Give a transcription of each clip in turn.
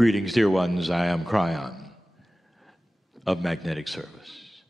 Greetings, dear ones. I am Kryon of Magnetic Service.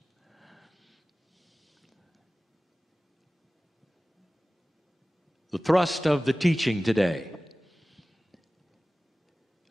The thrust of the teaching today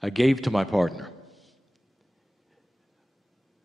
I gave to my partner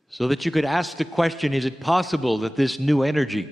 so that you could ask the question is it possible that this new energy,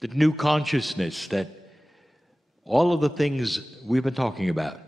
that new consciousness, that all of the things we've been talking about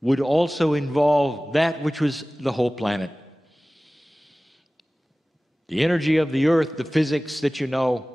would also involve that which was the whole planet? The energy of the earth, the physics that you know,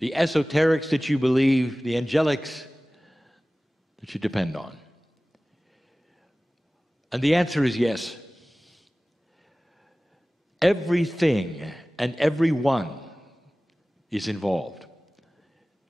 the esoterics that you believe, the angelics that you depend on? And the answer is yes. Everything and everyone is involved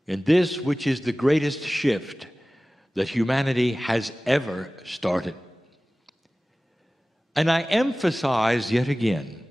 in this, which is the greatest shift that humanity has ever started. And I emphasize yet again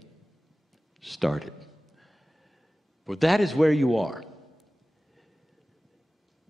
started. For that is where you are.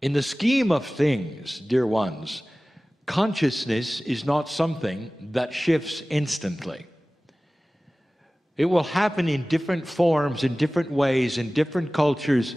In the scheme of things, dear ones, consciousness is not something that shifts instantly. It will happen in different forms, in different ways, in different cultures,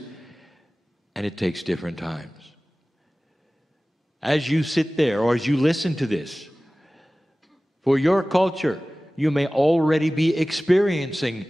and it takes different times. As you sit there or as you listen to this, for your culture, you may already be experiencing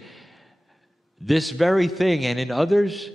this very thing, and in others,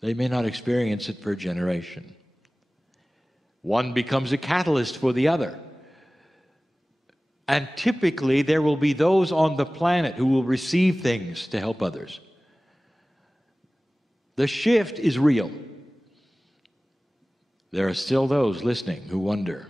they may not experience it for a generation. One becomes a catalyst for the other. And typically, there will be those on the planet who will receive things to help others. The shift is real. There are still those listening who wonder.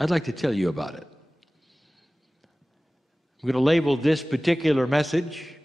I'd like to tell you about it. I'm going to label this particular message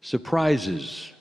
surprises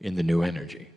in the new energy.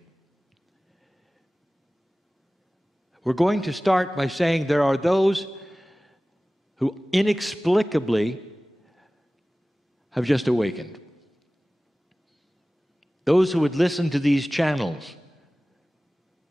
We're going to start by saying there are those who inexplicably have just awakened. Those who would listen to these channels,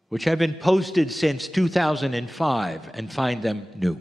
which have been posted since 2005, and find them new.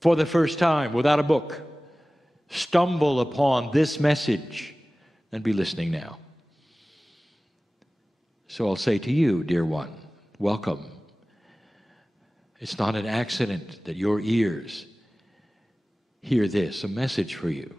For the first time, without a book, stumble upon this message and be listening now. So I'll say to you, dear one, welcome. It's not an accident that your ears hear this, a message for you.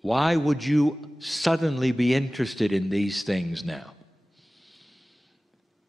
Why would you suddenly be interested in these things now?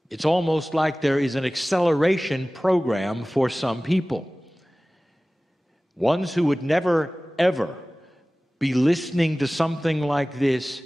It's almost like there is an acceleration program for some people. Ones who would never, ever be listening to something like this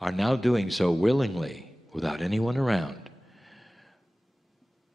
are now doing so willingly without anyone around.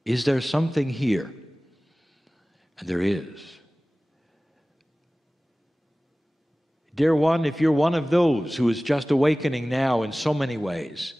Is there something here? And there is. Dear one, if you're one of those who is just awakening now in so many ways,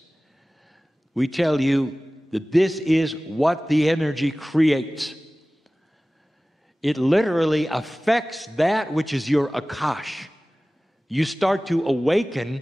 we tell you that this is what the energy creates. It literally affects that which is your akash. You start to awaken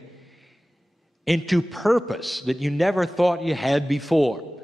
into purpose that you never thought you had before.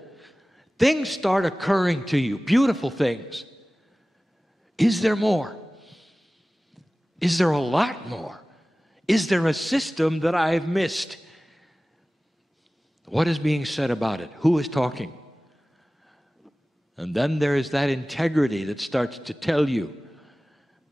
Things start occurring to you, beautiful things. Is there more? Is there a lot more? Is there a system that I have missed? What is being said about it? Who is talking? And then there is that integrity that starts to tell you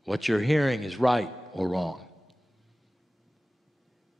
what you're hearing is right or wrong.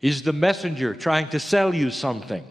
Is the messenger trying to sell you something?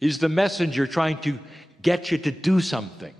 Is the messenger trying to get you to do something?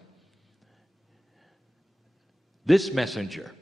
This messenger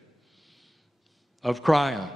of Kryon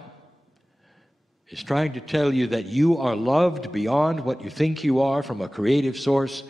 is trying to tell you that you are loved beyond what you think you are from a creative source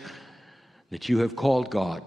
that you have called God.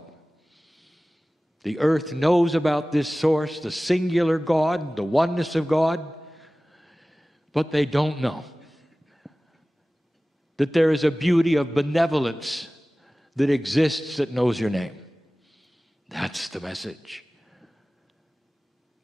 The earth knows about this source, the singular God, the oneness of God, but they don't know that there is a beauty of benevolence that exists that knows your name. That's the message.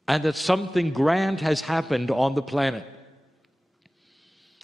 And that something grand has happened on the planet.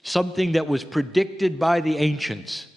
something that was predicted by the ancients,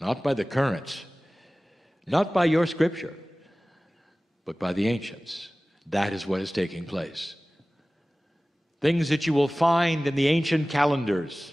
not by the currents, not by your scripture, but by the ancients. That is what is taking place. Things that you will find in the ancient calendars,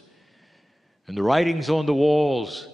and the writings on the walls,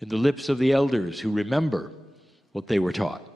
in the lips of the elders who remember what they were taught.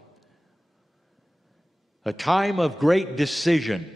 A time of great decision,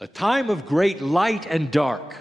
a time of great light and dark,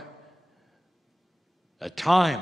a time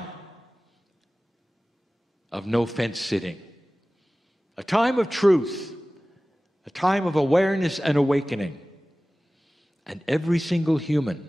of no fence sitting, a time of truth, a time of awareness and awakening. And every single human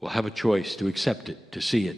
will have a choice to accept it, to see it,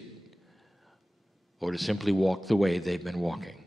or to simply walk the way they've been walking.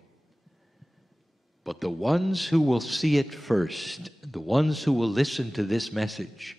But the ones who will see it first, the ones who will listen to this message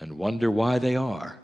and wonder why they are,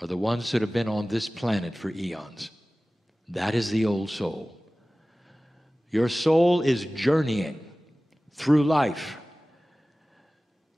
are the ones that have been on this planet for eons. That is the old soul. Your soul is journeying through life.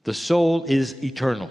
The soul is eternal,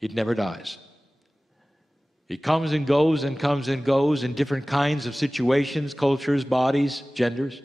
it never dies. It comes and goes and comes and goes in different kinds of situations, cultures, bodies, genders,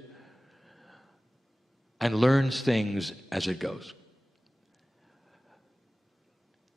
and learns things as it goes.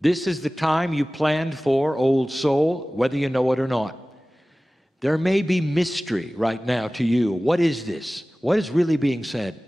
This is the time you planned for, old soul, whether you know it or not. There may be mystery right now to you. What is this? What is really being said?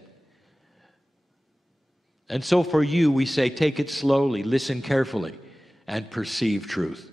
And so for you, we say, take it slowly, listen carefully, and perceive truth.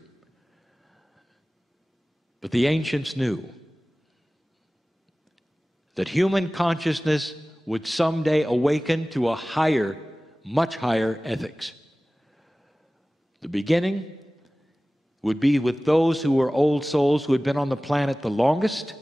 But the ancients knew that human consciousness would someday awaken to a higher, much higher ethics. The beginning would be with those who were old souls who had been on the planet the longest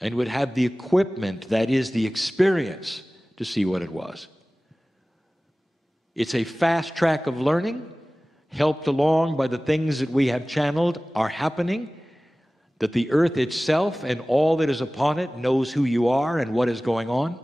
and would have the equipment, that is, the experience, to see what it was. It's a fast track of learning, helped along by the things that we have channeled are happening, that the earth itself and all that is upon it knows who you are and what is going on,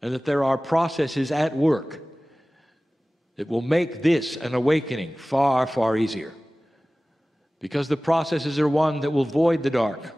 and that there are processes at work that will make this an awakening far, far easier. Because the processes are one that will void the dark,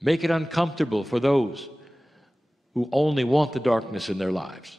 make it uncomfortable for those who only want the darkness in their lives,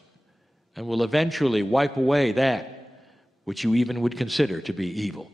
and will eventually wipe away that which you even would consider to be evil.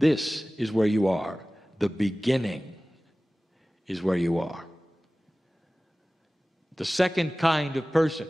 This is where you are. The beginning is where you are. The second kind of person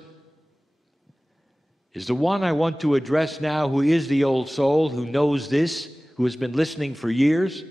is the one I want to address now, who is the old soul, who knows this, who has been listening for years,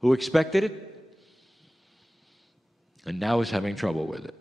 who expected it, and now is having trouble with it.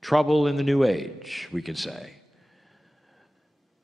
Trouble in the new age, we could say.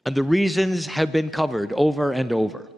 And the reasons have been covered over and over.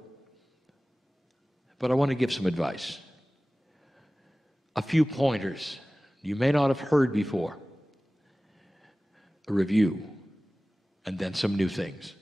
But I want to give some advice. A few pointers you may not have heard before a review, and then some new things.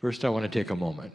First, I want to take a moment.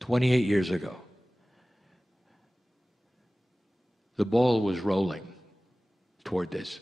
28 years ago, the ball was rolling toward this.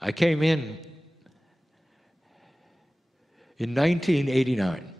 I came in in 1989.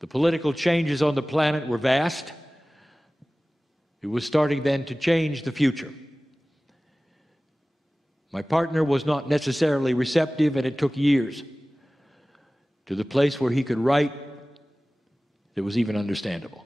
The political changes on the planet were vast. It was starting then to change the future. My partner was not necessarily receptive, and it took years to the place where he could write that was even understandable.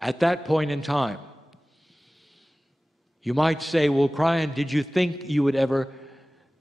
At that point in time, you might say, Well, Kryon, did you think you would ever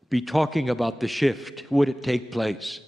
be talking about the shift? Would it take place?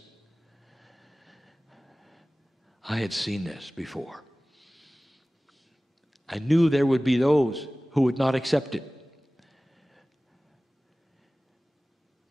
I had seen this before. I knew there would be those who would not accept it.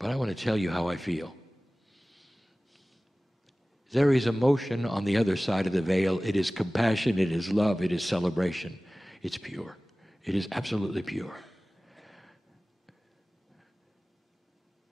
But I want to tell you how I feel. There is emotion on the other side of the veil. It is compassion, it is love, it is celebration. It's pure. It is absolutely pure.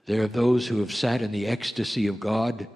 There are those who have sat in the ecstasy of God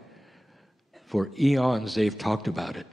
for eons they've talked about it.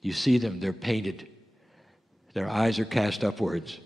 You see them, they're painted, their eyes are cast upwards,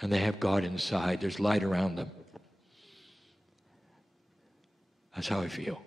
and they have God inside. There's light around them. That's how I feel.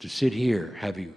To sit here, have you,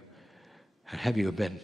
have you been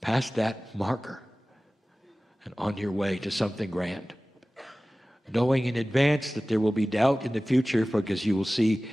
past that marker and on your way to something grand? Knowing in advance that there will be doubt in the future because you will see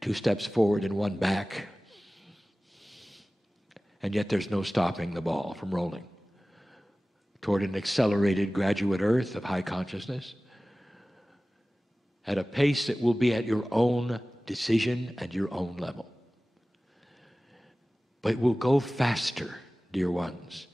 two steps forward and one back. And yet there's no stopping the ball from rolling toward an accelerated graduate earth of high consciousness at a pace that will be at your own decision and your own level. But it will go faster, dear ones,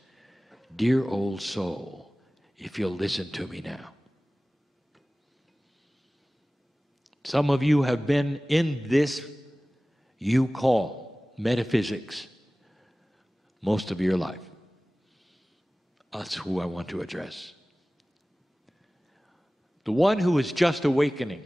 dear old soul, if you'll listen to me now. Some of you have been in this you call metaphysics most of your life. That's who I want to address. The one who is just awakening,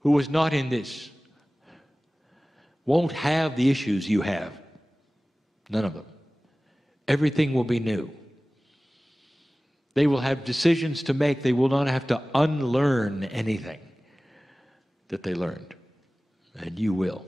who was not in this, won't have the issues you have. None of them. Everything will be new. They will have decisions to make. They will not have to unlearn anything that they learned. And you will.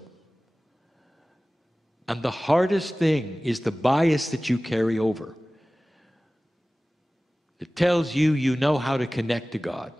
And the hardest thing is the bias that you carry over. It tells you you know how to connect to God.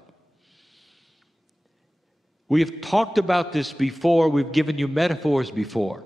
We have talked about this before, we've given you metaphors before.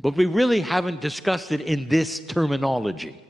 But we really haven't discussed it in this terminology.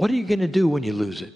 What are you going to do when you lose it?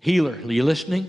Healer, are you listening?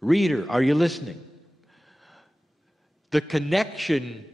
Reader, are you listening? The connection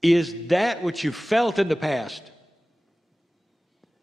is that which you felt in the past.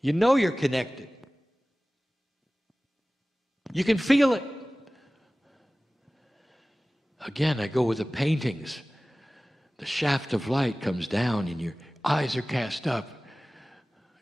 You know you're connected. You can feel it. Again, I go with the paintings. The shaft of light comes down and your eyes are cast up.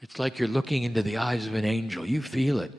It's like you're looking into the eyes of an angel. You feel it.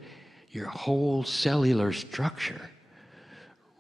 Your whole cellular structure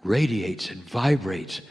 radiates and vibrates.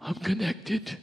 I'm connected.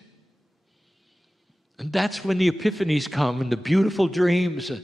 And that's when the epiphanies come and the beautiful dreams, uh,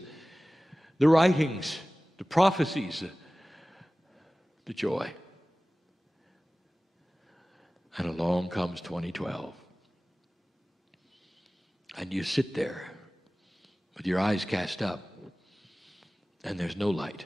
the writings, the prophecies, uh, the joy. And along comes 2012. And you sit there with your eyes cast up, and there's no light.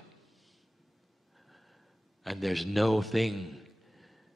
And there's no thing,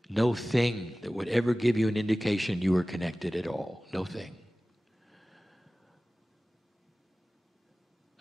no thing that would ever give you an indication you were connected at all. No thing.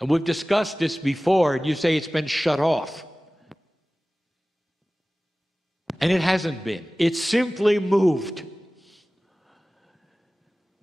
And we've discussed this before, and you say it's been shut off. And it hasn't been, it's simply moved.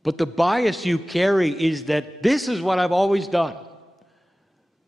But the bias you carry is that this is what I've always done.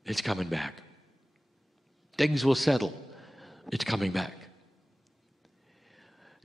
It's coming back. Things will settle. It's coming back.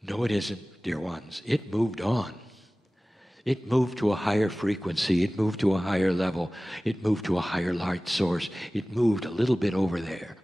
No, it isn't, dear ones. It moved on. It moved to a higher frequency. It moved to a higher level. It moved to a higher light source. It moved a little bit over there.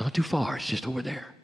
Not too far, it's just over there.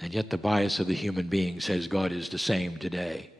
And yet, the bias of the human being says God is the same today,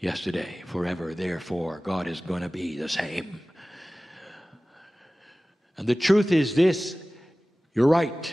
yesterday, forever. Therefore, God is going to be the same. And the truth is this you're right.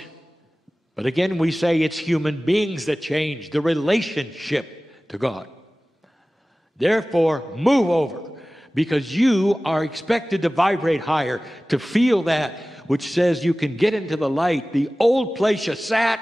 But again, we say it's human beings that change the relationship to God. Therefore, move over because you are expected to vibrate higher, to feel that which says you can get into the light. The old place you sat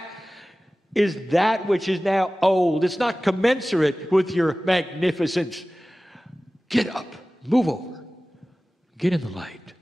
is that which is now old. It's not commensurate with your magnificence. Get up, move over, get in the light.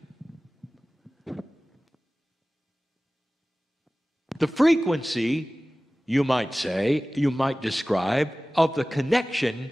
The frequency, you might say, you might describe, of the connection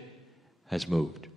has moved.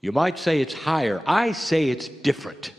You might say it's higher. I say it's different.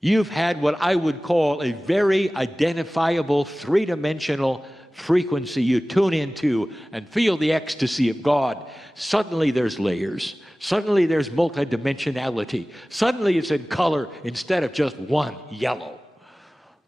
You've had what I would call a very identifiable three dimensional frequency you tune into and feel the ecstasy of God. Suddenly there's layers. Suddenly there's multidimensionality. Suddenly it's in color instead of just one yellow.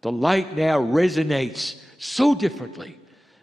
The light now resonates so differently.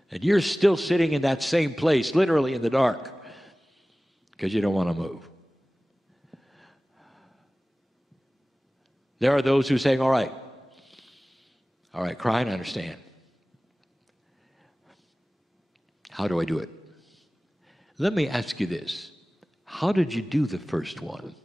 And you're still sitting in that same place, literally in the dark, because you don't want to move. There are those who say, All right, all right, Kryon, I understand. How do I do it? Let me ask you this How did you do the first one?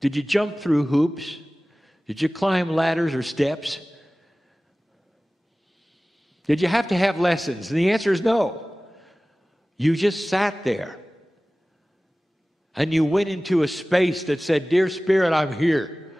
Did you jump through hoops? Did you climb ladders or steps? Did you have to have lessons? And the answer is no. You just sat there and you went into a space that said, Dear Spirit, I'm here.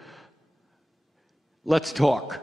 Let's talk.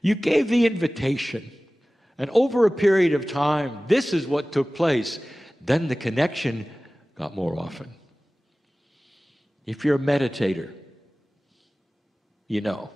You gave the invitation. And over a period of time, this is what took place. Then the connection got more often. If you're a meditator, you know,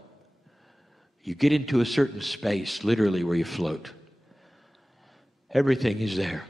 you get into a certain space, literally, where you float. Everything is there,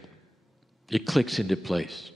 it clicks into place.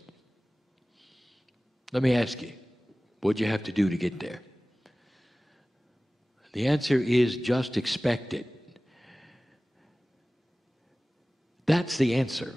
Let me ask you, what'd you have to do to get there? The answer is just expect it. That's the answer.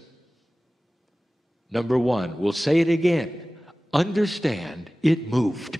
Number one, we'll say it again understand it moved.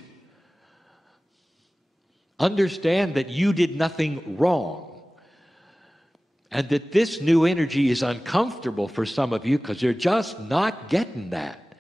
Understand that you did nothing wrong. And that this new energy is uncomfortable for some of you because you're just not getting that.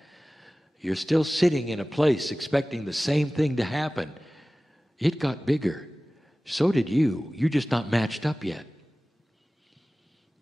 You're still sitting in a place expecting the same thing to happen. It got bigger. So did you. You're just not matched up yet.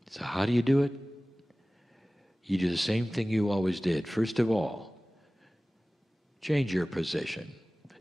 So, how do you do it? You do the same thing you always did. First of all, change your position.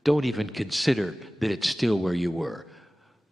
Don't even consider that it's still where you were.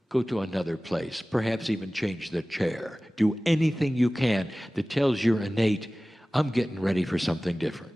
Go to another place, perhaps even change the chair. Do anything you can that tells your innate, I'm getting ready for something different.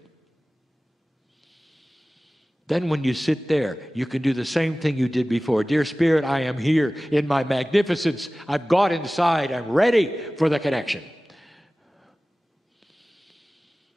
Then, when you sit there, you can do the same thing you did before. Dear Spirit, I am here in my magnificence. I've got inside. I'm ready for the connection.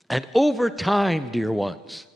And over time, dear ones,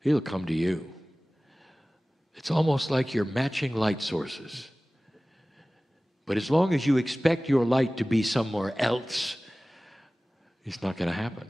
He'll come to you. It's almost like you're matching light sources. But as long as you expect your light to be somewhere else, it's not going to happen.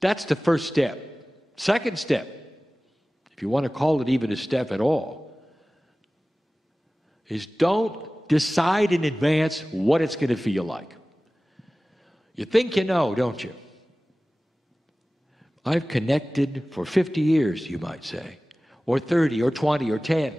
That's the first step. Second step, if you want to call it even a step at all, is don't decide in advance what it's going to feel like. You think you know, don't you? I've connected for 50 years, you might say, or 30, or 20, or 10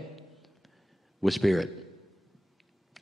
with Spirit.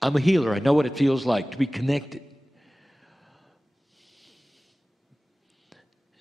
I'm a healer. I know what it feels like to be connected.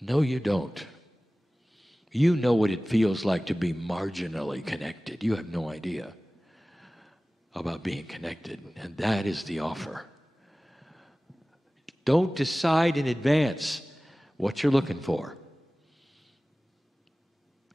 No, you don't. You know what it feels like to be marginally connected. You have no idea about being connected, and that is the offer. Don't decide in advance what you're looking for.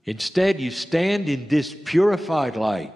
Instead, you stand in this purified light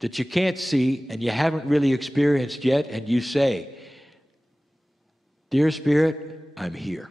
that you can't see and you haven't really experienced yet, and you say, Dear Spirit, I'm here.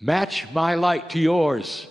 Match my light to yours.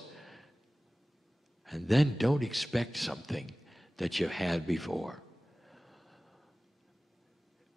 And then don't expect something that you've had before.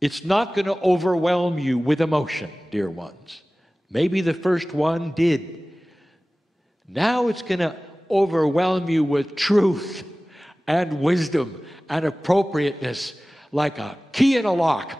It's not going to overwhelm you with emotion, dear ones. Maybe the first one did. Now it's going to overwhelm you with truth and wisdom and appropriateness like a key in a lock.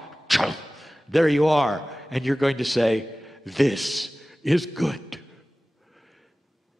There you are. And you're going to say, This is good.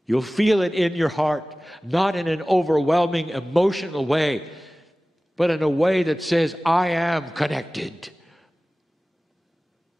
You'll feel it in your heart, not in an overwhelming emotional way, but in a way that says, I am connected.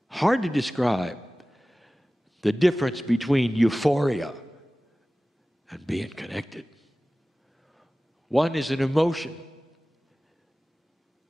Hard to describe the difference between euphoria and being connected. One is an emotion,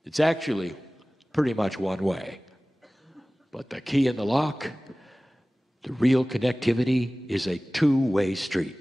it's actually pretty much one way. But the key in the lock the real connectivity is a two way street.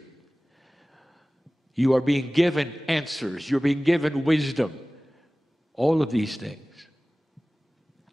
You are being given answers, you're being given wisdom, all of these things.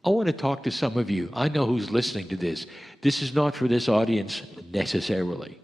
I want to talk to some of you. I know who's listening to this. This is not for this audience necessarily.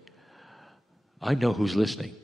I know who's listening.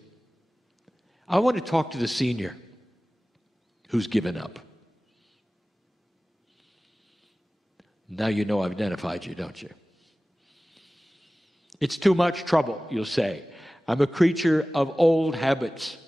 I want to talk to the senior who's given up. Now you know I've identified you, don't you? It's too much trouble, you'll say. I'm a creature of old habits.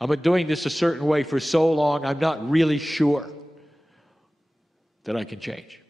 I've been doing this a certain way for so long, I'm not really sure that I can change.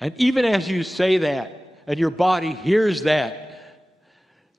And even as you say that, and your body hears that,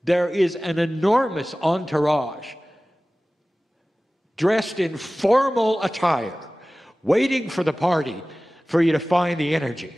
there is an enormous entourage dressed in formal attire, waiting for the party for you to find the energy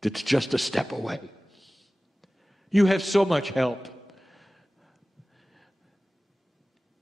that's just a step away. You have so much help.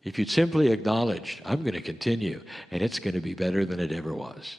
If you'd simply acknowledge, I'm going to continue, and it's going to be better than it ever was.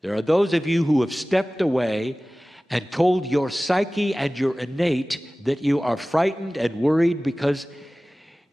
There are those of you who have stepped away and told your psyche and your innate that you are frightened and worried because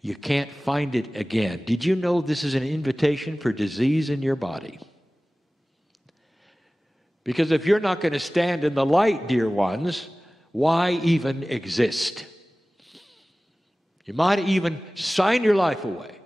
you can't find it again. Did you know this is an invitation for disease in your body? Because if you're not going to stand in the light, dear ones, why even exist? You might even sign your life away.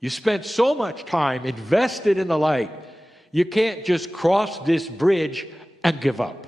You spent so much time invested in the light, you can't just cross this bridge and give up.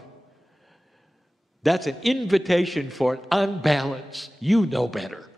That's an invitation for an unbalance. You know better.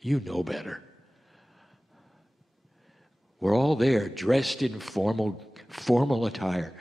You know better. We're all there dressed in formal, formal attire.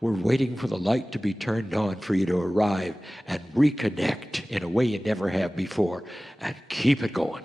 We're waiting for the light to be turned on for you to arrive and reconnect in a way you never have before and keep it going.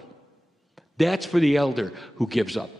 That's for the elder who gives up.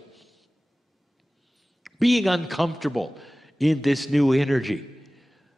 Being uncomfortable in this new energy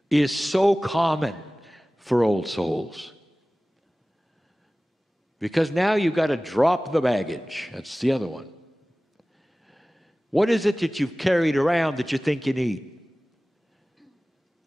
is so common for old souls. Because now you've got to drop the baggage. That's the other one. What is it that you've carried around that you think you need?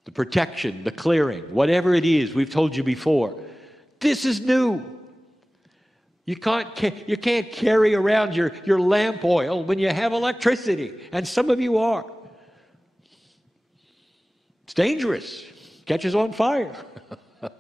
The protection, the clearing, whatever it is we've told you before. This is new. You can't, you can't carry around your, your lamp oil when you have electricity, and some of you are. It's dangerous, catches on fire.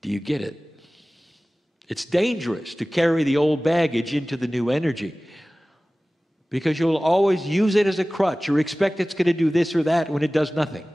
Do you get it? It's dangerous to carry the old baggage into the new energy because you'll always use it as a crutch or expect it's going to do this or that when it does nothing.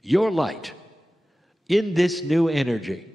Your light in this new energy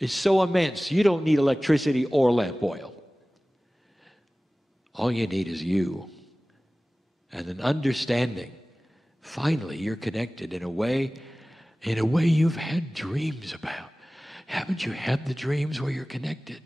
is so immense, you don't need electricity or lamp oil. All you need is you and an understanding. Finally, you're connected in a way, in a way you've had dreams about. Haven't you had the dreams where you're connected?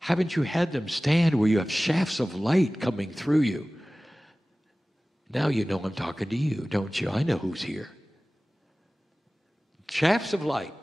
Haven't you had them stand where you have shafts of light coming through you? Now you know I'm talking to you, don't you? I know who's here. Shafts of light.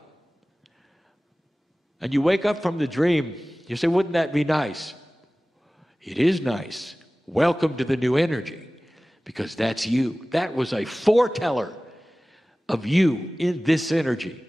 And you wake up from the dream, you say, Wouldn't that be nice? It is nice. Welcome to the new energy because that's you. That was a foreteller of you in this energy.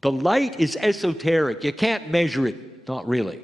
The light is esoteric. You can't measure it, not really.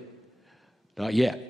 Not yet.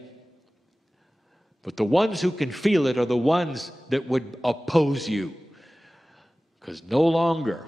But the ones who can feel it are the ones that would oppose you. Because no longer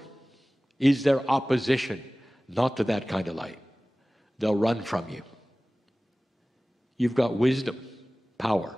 is there opposition not to that kind of light. They'll run from you. You've got wisdom, power.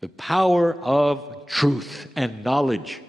The power of truth and knowledge.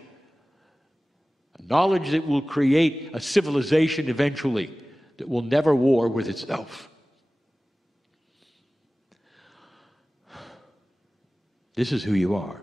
Knowledge that will create a civilization eventually that will never war with itself. This is who you are.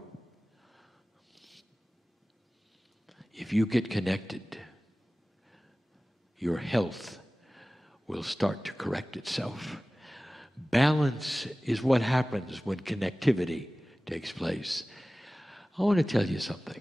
If you get connected, your health will start to correct itself. Balance is what happens when connectivity takes place. I want to tell you something.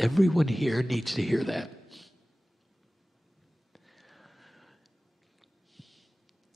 Everyone here needs to hear that.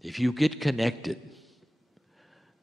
If you get connected,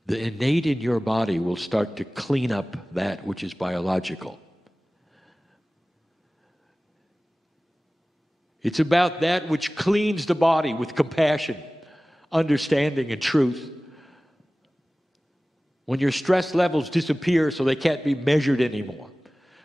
the innate in your body will start to clean up that which is biological. It's about that which cleans the body with compassion, understanding, and truth. when your stress levels disappear so they can't be measured anymore,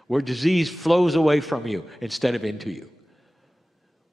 where disease flows away from you instead of into you,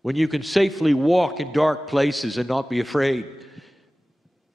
when you can safely walk in dark places and not be afraid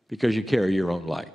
because you carry your own light.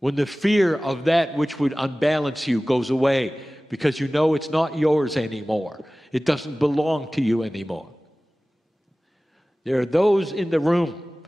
When the fear of that which would unbalance you goes away because you know it's not yours anymore, it doesn't belong to you anymore. There are those in the room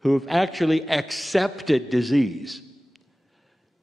who have actually accepted disease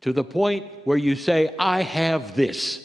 to the point where you say, I have this.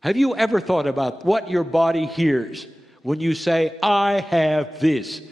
Have you ever thought about what your body hears when you say, I have this,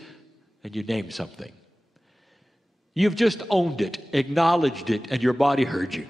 and you name something? You've just owned it, acknowledged it, and your body heard you.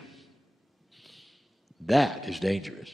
That is dangerous.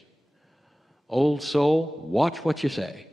Old soul, watch what you say.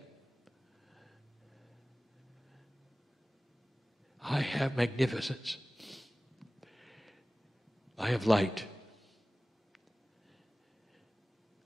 I have magnificence. I have light.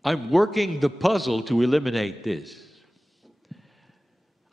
I'm working the puzzle to eliminate this.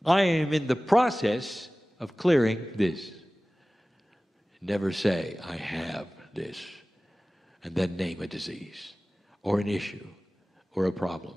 I am in the process of clearing this. Never say, I have this, and then name a disease or an issue or a problem.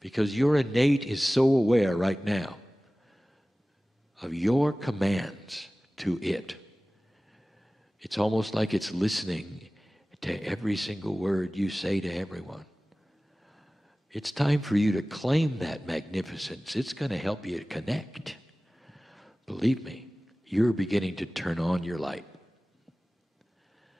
Because your innate is so aware right now of your commands to it. It's almost like it's listening to every single word you say to everyone. It's time for you to claim that magnificence. It's going to help you connect. Believe me, you're beginning to turn on your light.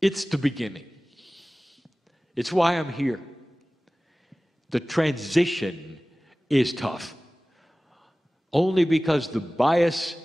It's the beginning. It's why I'm here. The transition is tough only because the bias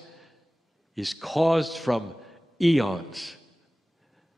is caused from eons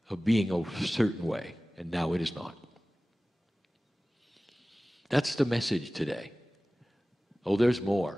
of being a certain way, and now it is not. That's the message today. Oh, there's more,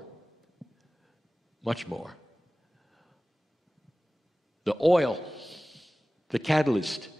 much more. The oil, the catalyst,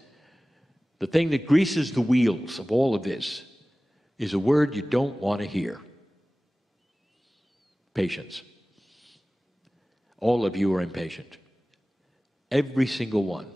the thing that greases the wheels of all of this is a word you don't want to hear patience. All of you are impatient. Every single one.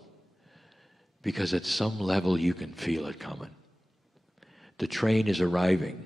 Because at some level you can feel it coming. The train is arriving.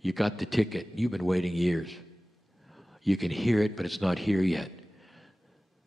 You got the ticket. You've been waiting years. You can hear it, but it's not here yet.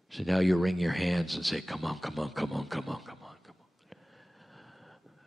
So now you wring your hands and say, Come on, come on, come on, come on, come on, come on.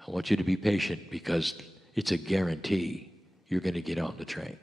I want you to be patient because it's a guarantee you're going to get on the train.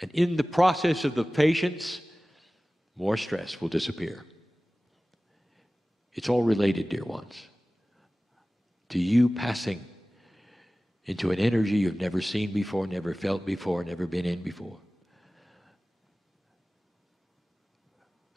And in the process of the patience, more stress will disappear. It's all related, dear ones, to you passing into an energy you've never seen before, never felt before, never been in before.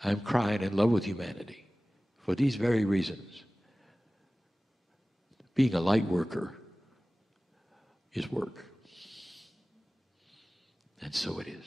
I'm Kryon in love with humanity for these very reasons. Being a light worker is work. And so it is.